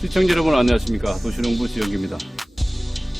시청자 여러분 안녕하십니까? 도시농부 지영기입니다.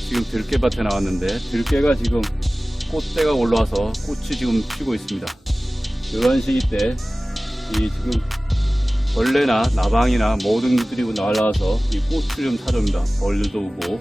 지금 들깨밭에 나왔는데 들깨가 지금 꽃대가 올라와서 꽃이 지금 피고 있습니다. 이러한 시기 때 이 지금 벌레나 나방이나 모든 것들이 날라와서 이 꽃을 좀 찾아옵니다. 벌들도 오고.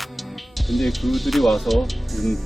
근데 그들이 와서 지금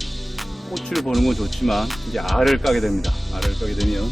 꽃을 보는 건 좋지만 이제 알을 까게 됩니다. 알을 까게 되면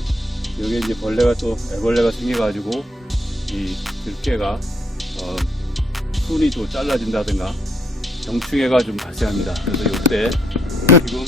여기에 이제 벌레가 또 애벌레가 생겨가지고 이 들깨가 어, 순이 또 잘라진다든가 병충해가 좀 발생합니다. 그래서 이때 지금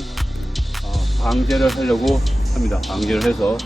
어, 방제를 하려고 합니다. 방제를 해서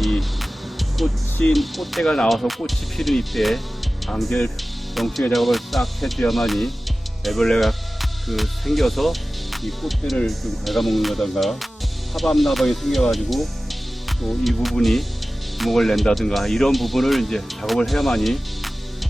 이 꽃이 꽃대가 나와서 꽃이 피는 이때에 방제 병충해 작업을 싹 해줘야만이 애벌레가 그 생겨서 이 꽃들을 좀 갉아먹는다든가 하밤나방이 생겨가지고 또 이 부분이 구멍을 낸다든가 이런 부분을 이제 작업을 해야만이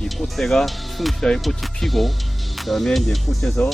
이 꽃대가 충실하게 꽃이 피고 그 다음에 이제 꽃에서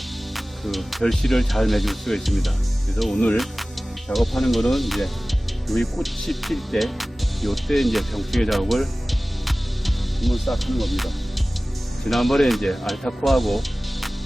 그 결실을 잘 맺을 수가 있습니다. 그래서 오늘 작업하는 거는 이제 여기 꽃이 필 때 요때 이제 병충해 작업을 한번 싹 하는 겁니다. 지난번에 이제 알타코하고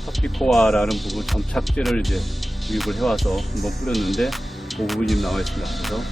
파피코아라는 부분 점착제를 이제 구입을 해와서 한번 뿌렸는데 그 부분이 지금 나와 있습니다. 그래서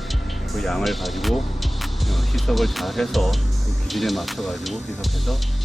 그 양을 가지고 어, 희석을 잘 해서 그 기준에 맞춰 가지고 희석해서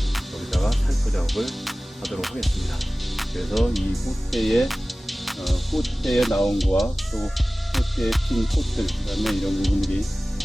여기다가 살포 작업을 하도록 하겠습니다. 그래서 이 꽃대에 어, 꽃대에 나온 거와 또 꽃대에 핀 꽃들 그다음에 이런 부분들이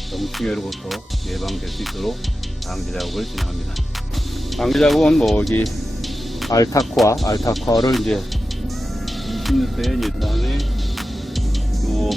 병충해로부터 예방될 수 있도록 방제 작업을 진행합니다. 방제 작업은 뭐 여기 알타코아, 알타코아를 이제 20년대에 이제 그다음에 요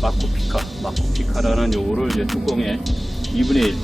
마코피카, 마코피카라는 요거를 이제 뚜껑에 2분의 1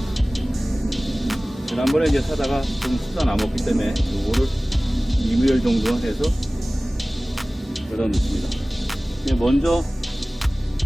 지난번에 이제 사다가 좀 쓰다 남았기 때문에 2분의 1 정도 해서 여기다 넣습니다. 근데 먼저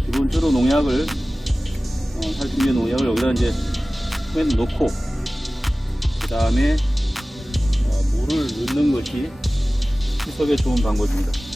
기본적으로 농약을 어, 살충제 농약을 여기다 이제 맨 넣고 그 다음에 어, 물을 넣는 것이 희석에 좋은 방법입니다.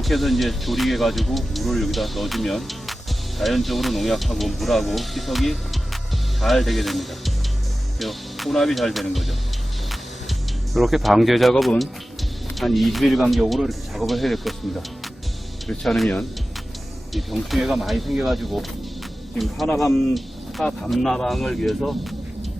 이렇게 해서 이제 조리해 가지고 물을 여기다 넣어주면 자연적으로 농약하고 물하고 희석이 잘 되게 됩니다. 혼합이 잘 되는 거죠. 이렇게 방제 작업은 한 20일 간격으로 이렇게 작업을 해야 될 것 같습니다. 그렇지 않으면 이 병충해가 많이 생겨가지고 지금 하나감 하밤나방을 위해서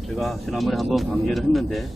제가 지난번에 한번 방제를 했는데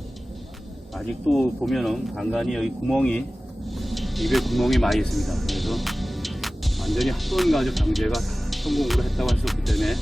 아직도 보면은 간간히 여기 구멍이 입에 구멍이 많이 있습니다. 그래서 완전히 한번 가지고 방제가 다 성공으로 했다고 할 수 없기 때문에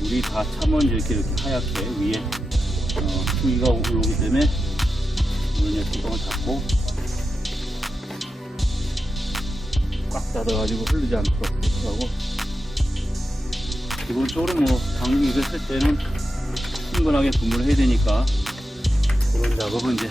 물이 다 차면 이렇게 이렇게 하얗게 위에 어, 풍기가 올라오기 때문에 물을 뚜껑을 닫고 꽉 닫아가지고 흐르지 않도록 하고. 기본적으로 뭐당 이거 쓸 때는 충분하게 분무를 해야 되니까 그런 작업은 이제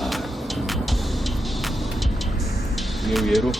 아, 이게 위로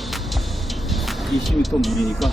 20m 물이니까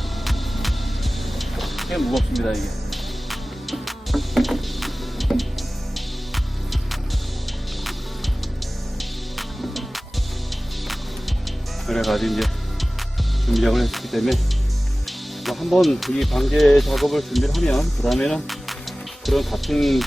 꽤 무겁습니다 이게 그래가지고 이제 준비작을 했기 때문에 뭐 한번 이 방제 작업을 준비를 하면 그 다음에는 그런 같은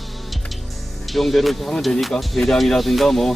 규정대로 하면 되니까 대장이라든가 뭐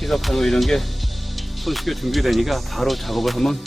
희석하고 이런 게 손쉽게 준비되니까 바로 작업을 하면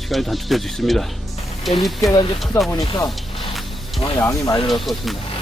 시간이 단축될 수 있습니다. 깻잎게가 이제 크다 보니까 양이 많이 들어갈 것 같습니다.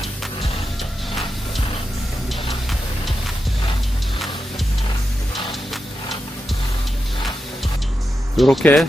이렇게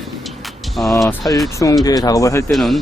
어, 살충제 작업을 할 때는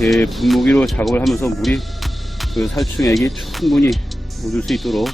예, 분무기로 작업을 하면서 물이 그 살충액이 충분히 묻을 수 있도록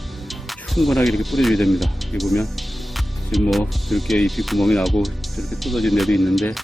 충분하게 이렇게 뿌려줘야 됩니다. 여기 보면 지금 뭐 이렇게 잎이 구멍이 나고 저렇게 쏟아진 데도 있는데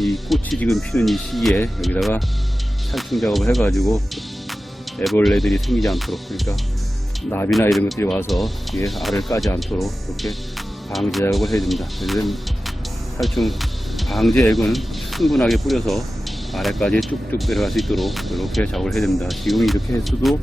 이 꽃이 지금 피는 이 시기에 여기다가 살충 작업을 해가지고 애벌레들이 생기지 않도록 그러니까 나비나 이런 것들이 와서 이게 알을 까지 않도록 이렇게 방제 작업을 해야 됩니다. 살충 방제액은 충분하게 뿌려서 아래까지 쭉쭉 내려갈 수 있도록 이렇게 작업을 해야 됩니다. 지금 이렇게 했어도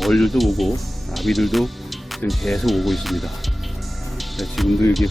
벌들도 오고 나비들도 계속 오고 있습니다. 네, 지금도 여기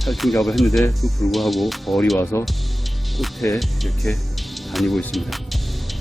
살충 작업을 했는데 또 불구하고 벌이 와서 꽃에 이렇게 다니고 있습니다.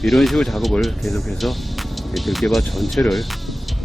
이런 식으로 작업을 계속해서 이 들깨밭 전체를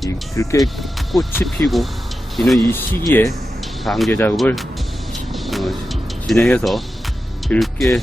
이 들깨 꽃이 피고 있는 이 시기에 방제 작업을 어, 진행해서 들깨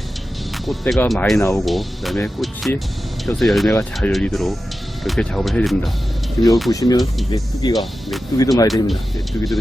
꽃대가 많이 나오고 그 다음에 꽃이 펴서 열매가 잘 열리도록 그렇게 작업을 해야 됩니다. 지금 여기 보시면 이 메뚜기가 메뚜기도 많이 됩니다. 메뚜기도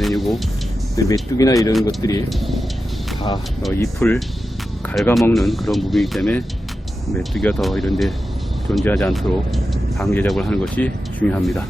그 메뚜기나 이런 것들이 다 어, 잎을 갉아먹는 그런 부분이기 때문에 메뚜기가 더 이런데 존재하지 않도록 방제 작업을 하는 것이 중요합니다.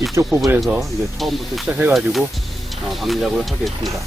이쪽 부분에서 이제 처음부터 시작해가지고 어, 방제 작업을 하겠습니다.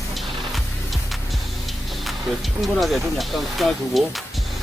그래서 충분하게 좀 약간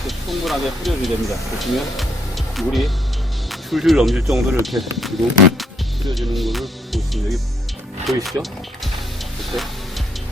이렇게 충분하게 뿌려줘야 됩니다. 보시면 물이 줄줄 넘칠 정도로 이렇게 지금 뿌려주는 거를 보시면 여기 보이시죠? 이렇게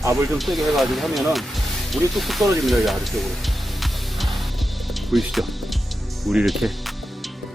압을 좀 세게 해가지고 하면은 물이 뚝뚝 떨어집니다. 여기 아래쪽으로 보이시죠? 물이 이렇게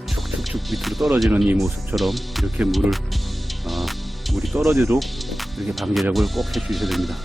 축축축 밑으로 떨어지는 이 모습처럼 이렇게 물을 어, 물이 떨어지도록 이렇게 방제 작업을 꼭 해주셔야 됩니다.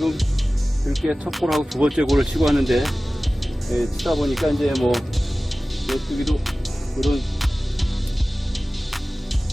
지금 이렇게 첫 골하고 두 번째 골을 치고 왔는데 예, 치다 보니까 이제 뭐 메뚜기도 이런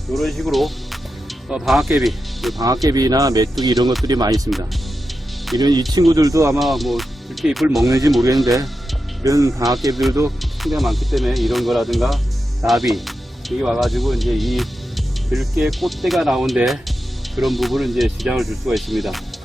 이런 식으로 어, 방앗개비, 그 방앗개비나 메뚜기 이런 것들이 많이 있습니다. 이런 이 친구들도 아마 뭐 이렇게 잎을 먹는지 모르겠는데 이런 방앗개비들도 상당히 많기 때문에 이런 거라든가 나비 여기 와가지고 이제 이 들깨 꽃대가 나온데 그런 부분은 이제 지장을 줄 수가 있습니다.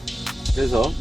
그래서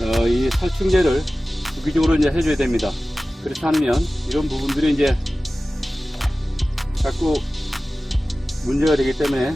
어, 이 살충제를 주기적으로 이제 해줘야 됩니다. 그렇지 않으면 이런 부분들이 이제 자꾸 문제가 되기 때문에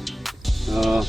어,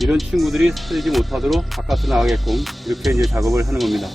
이런 친구들이 살지 못하도록 바깥으로 나가게끔 이렇게 이제 작업을 하는 겁니다.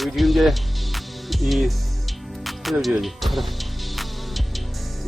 여기 지금 이제 이 살려줘야지.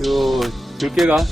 요 들깨가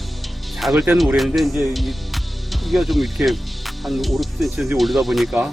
작을 때는 모르겠는데 이제 이 크기가 좀 이렇게 한 5, 6cm 정도 올리다 보니까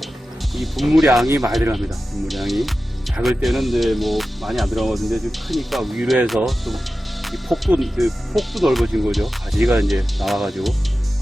이 분무량이 많이 들어갑니다. 분무량이. 작을 때는 이제 뭐 많이 안 들어가거든요. 좀 크니까 위로 해서 좀이 폭도, 그 폭도 넓어진 거죠. 가지가 이제 나와가지고.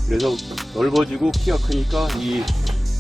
그래서 넓어지고 키가 크니까 이,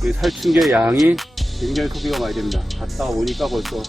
그 살충제 양이 굉장히 크기가 많이 됩니다. 갔다 오니까 벌써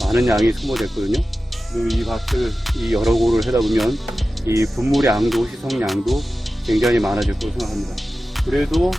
많은 양이 소모됐거든요. 그리고 이 밭을 이 여러 고를 하다 보면 이 분무량도 희석량도 굉장히 많아질 거라고 생각합니다. 그래도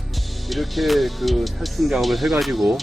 이렇게 그 살충 작업을 해가지고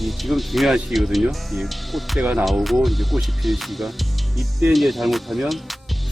이 지금 중요한 시기거든요. 이 꽃대가 나오고 이제 꽃이 피는 시기가 이때 이제 잘못하면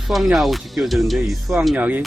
수확량하고 직결되는데 이 수확량이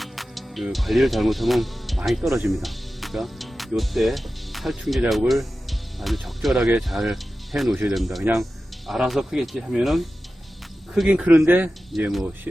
그 관리를 잘못하면 많이 떨어집니다. 그러니까 이때 살충제 작업을 아주 적절하게 잘 해 놓으셔야 됩니다. 그냥 알아서 크겠지 하면은 크긴 크는데 이제 뭐 씨-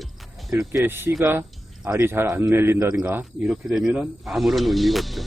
들깨 씨가 알이 잘 안 멜린다든가 이렇게 되면은 아무런 의미가 없죠.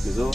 그래서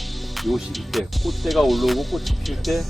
요 시기 때 꽃대가 올라오고 꽃이 필 때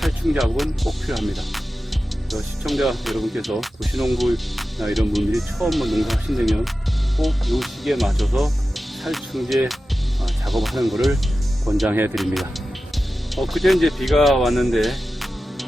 살충 작업은 꼭 필요합니다. 시청자 여러분께서 도시농부나 이런 분들이 처음 뭐 농사하신다면 꼭요 시기에 맞춰서 살충제 아, 작업하는 것을 권장해 드립니다. 어, 그때 이제 비가 왔는데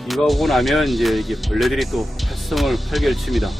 비가 오고 나면 이제 이게 벌레들이 또 활성을 활개를 칩니다.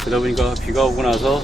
그러다 보니까 비가 오고 나서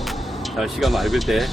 날씨가 맑을 때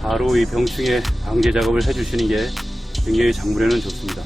바로 이 병충해 방제 작업을 해주시는 게 굉장히 작물에는 좋습니다.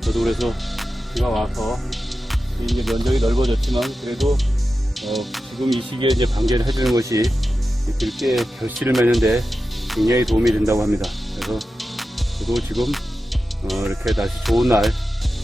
저도 그래서 비가 와서 이제 면적이 넓어졌지만 그래도 어, 지금 이 시기에 이제 방제를 해주는 것이 이 들깨 결실을 맺는데 굉장히 도움이 된다고 합니다. 그래서 저도 지금 어, 이렇게 날씨 좋은 날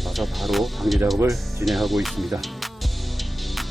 와서 바로 방제 작업을 진행하고 있습니다.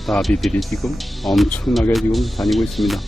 나비들이 지금 엄청나게 지금 다니고 있습니다.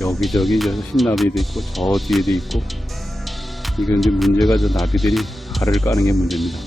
여기저기 저 흰나비도 있고 저 뒤에도 있고 이건 이제 문제가 저 나비들이 알을 까는 게 문제입니다.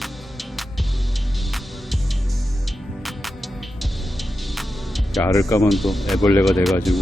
이 알을 까면 또 애벌레가 돼가지고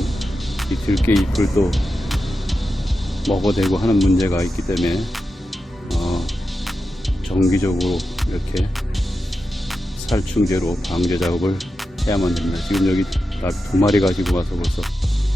이 들깨 잎을 또 먹어대고 하는 문제가 있기 때문에 어, 정기적으로 이렇게 살충제로 방제 작업을 해야만 됩니다. 지금 여기 나비 두 마리 가지고 와서 벌써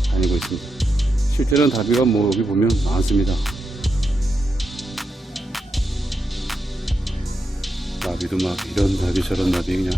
다니고 있습니다. 실제로는 다비가 뭐 여기 보면 많습니다. 나비도 막 이런 나비 저런 나비 그냥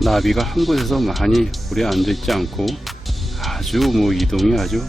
나비가 한 곳에서 많이 오래 앉아 있지 않고 아주 뭐 이동이 아주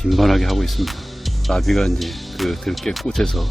빈번하게 하고 있습니다. 나비가 이제 그 들깨 꽃에서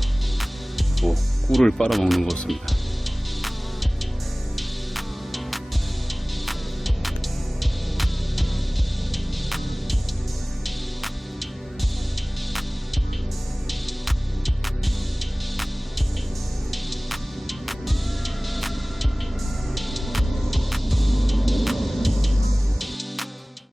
뭐 꿀을 빨아먹는 것 같습니다.